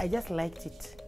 I just liked it.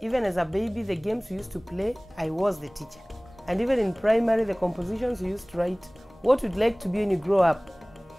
Even as a baby, the games we used to play, I was the teacher. And even in primary, the compositions we used to write, what would like to be when you grow up,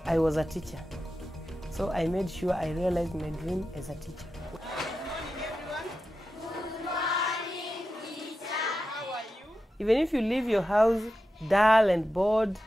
I was a teacher. So I made sure I realized my dream as a teacher. Good morning everyone. Good morning, teacher. How are you? Even if you leave your house dull and bored,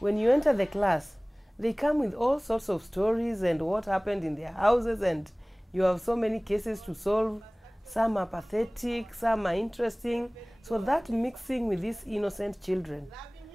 when you enter the class, they come with all sorts of stories and what happened in their houses, and you have so many cases to solve. Some are pathetic, some are interesting. So that mixing with these innocent children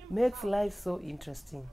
makes life so interesting.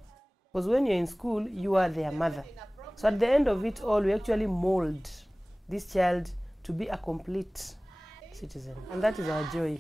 Because when you're in school, you are their mother. So at the end of it all, we actually mold this child to be a complete citizen. And that is our joy.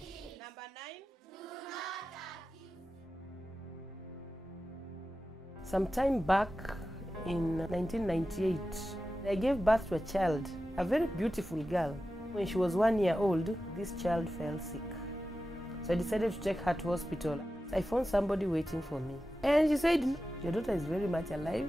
Some time back in 1998, I gave birth to a child, a very beautiful girl. When she was one year old, this child fell sick. So I decided to take her to hospital. I found somebody waiting for me. And she said, Your daughter is very much alive,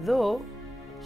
though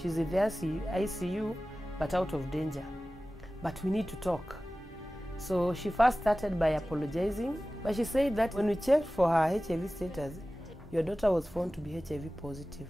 she's in the ICU, but out of danger. But we need to talk. So she first started by apologizing, but she said that when we checked for her HIV status, your daughter was found to be HIV positive.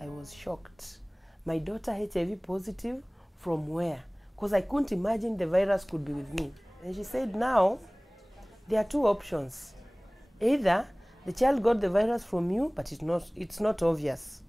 I was shocked. My daughter HIV positive from where? Because I couldn't imagine the virus could be with me. And she said, now there are two options. Either the child got the virus from you, but it's not, it's not obvious.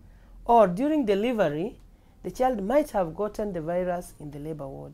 Or during delivery, the child might have gotten the virus in the labor ward.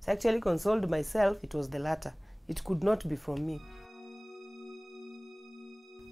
So I actually consoled myself, it was the latter. It could not be from me.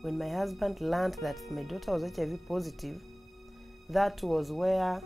When my husband learned that my daughter was HIV positive, that was where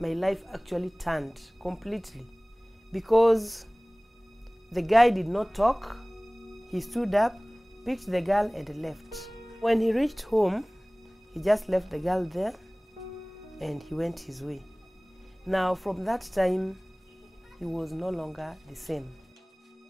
my life actually turned completely. Because the guy did not talk, he stood up, picked the girl, and left. When he reached home, he just left the girl there and he went his way. Now, from that time, he was no longer the same.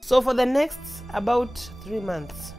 So, for the next about three months,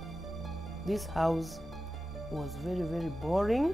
this house was very, very boring,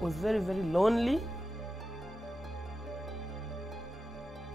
was very, very lonely.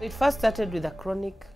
It first started with a chronic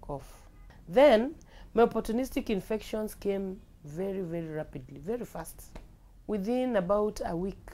cough. Then, my opportunistic infections came very, very rapidly, very fast. Within about a week,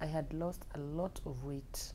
I had lost a lot of weight.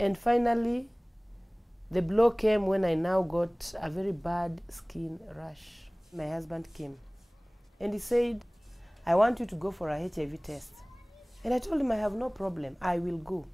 And finally, the blow came when I now got a very bad skin rash. My husband came and he said, I want you to go for a HIV test. And I told him, I have no problem. I will go.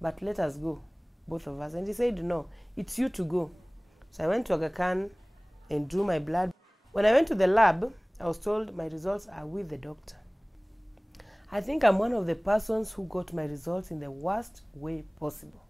But let us go, both of us. And he said, No, it's you to go. So I went to Aga Khan and drew my blood. When I went to the lab, I was told my results are with the doctor. I think I'm one of the persons who got my results in the worst way possible.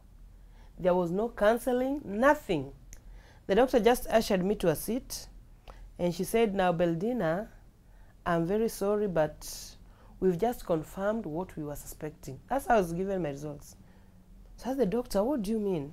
There was no counseling, nothing. The doctor just ushered me to a seat and she said, Now, Beldina, I'm very sorry, but we've just confirmed what we were suspecting. That's how I was given my results. So I asked the doctor, What do you mean?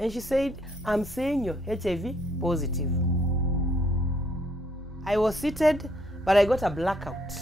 And she said, I'm saying you're HIV positive. I was seated, but I got a blackout.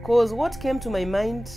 Because what came to my mind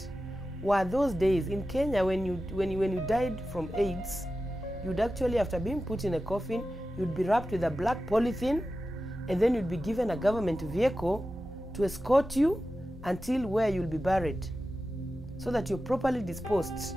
were those days in Kenya when you, when you, when you died from AIDS, you'd actually, after being put in a coffin, you'd be wrapped with a black polythene and then you'd be given a government vehicle to escort you until where you'll be buried so that you're properly disposed.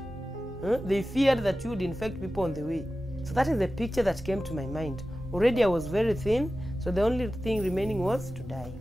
Huh? They feared that you would infect people on the way. So that is the picture that came to my mind. Already I was very thin, so the only thing remaining was to die.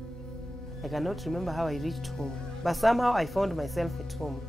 I cannot remember how I reached home, but somehow I found myself at home.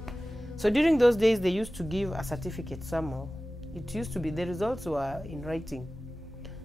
So during those days, they used to give a certificate somehow. It used to be the results were in writing.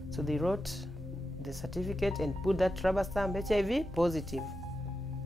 So they wrote the certificate and put that rubber stamp HIV positive.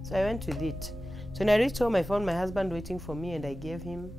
So I went with it. So when I reached home, I found my husband waiting for me and I gave him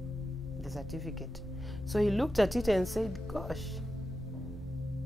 the certificate. So he looked at it and said, Gosh,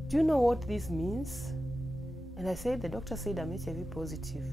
do you know what this means? And I said, The doctor said I'm HIV positive.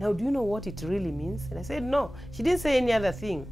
Now, do you know what it really means? And I said, No. She didn't say any other thing.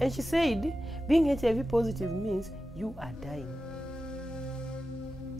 And she said, Being HIV positive means you are dying.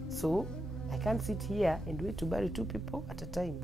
So I can't sit here and wait to bury two people at a time.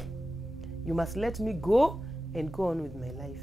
You must let me go and go on with my life.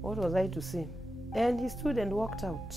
What was I to say? And he stood and walked out.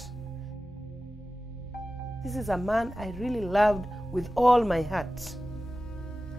this is a man I really loved with all my heart.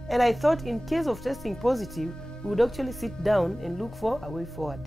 And I thought, in case of testing positive, we would actually sit down and look for a way forward.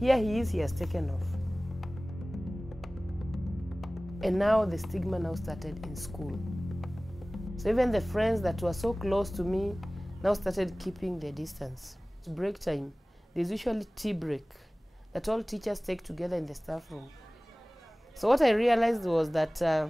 Here he is, he has taken off. And now the stigma now started in school. So even the friends that were so close to me now started keeping their distance. It's break time. There's usually tea break that all teachers take together in the staff room. So what I realized was that uh,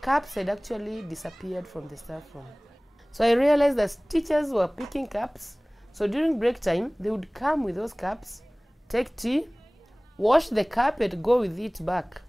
cups had actually disappeared from the staff room. So I realized that teachers were picking cups. So during break time, they would come with those cups, take tea, wash the carpet, go with it back.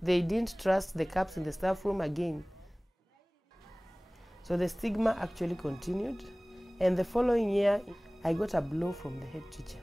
They didn't trust the cups in the staff room again. So the stigma actually continued. And the following year, I got a blow from the head teacher.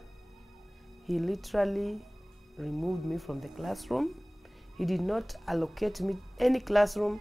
He literally removed me from the classroom. He did not allocate me any classroom,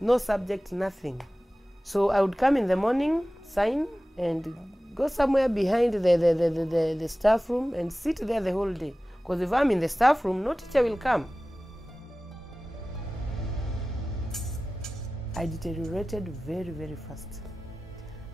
no subject, nothing. So I would come in the morning, sign, and go somewhere behind the, the, the, the, the, the staff room and sit there the whole day. Because if I'm in the staff room, no teacher will come. I deteriorated very, very fast.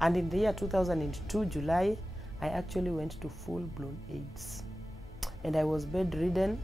And in the year 2002, July, I actually went to full blown AIDS. And I was bedridden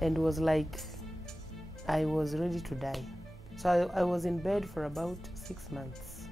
and was like, I was ready to die. So I, I was in bed for about six months.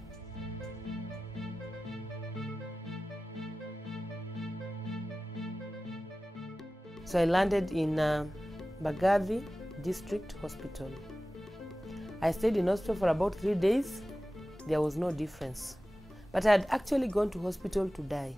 So I landed in uh, District Hospital. I stayed in hospital for about three days. There was no difference. But I had actually gone to hospital to die.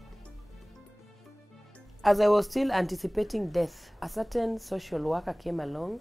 As I was still anticipating death, a certain social worker came along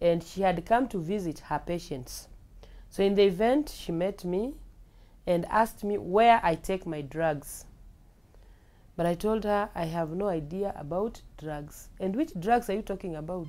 and she had come to visit her patients. So in the event, she met me and asked me where I take my drugs. But I told her I have no idea about drugs. And which drugs are you talking about?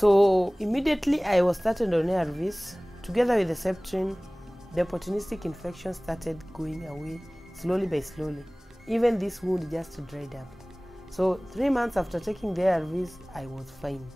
So immediately I was started on ARVs. Together with the Septrin, the opportunistic infection started going away slowly by slowly. Even this wound just dried up. So three months after taking the ARVs, I was fine.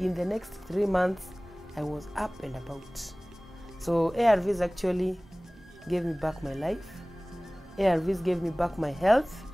In the next three months, I was up and about. So ARVs actually gave me back my life. ARVs gave me back my health.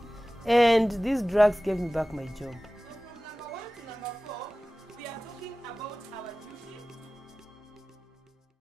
And these drugs gave me back my job.